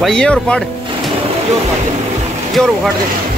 भाई ये और पढ़ ये और पढ़ दे। ये और उखाड़ दे।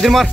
Gidin var.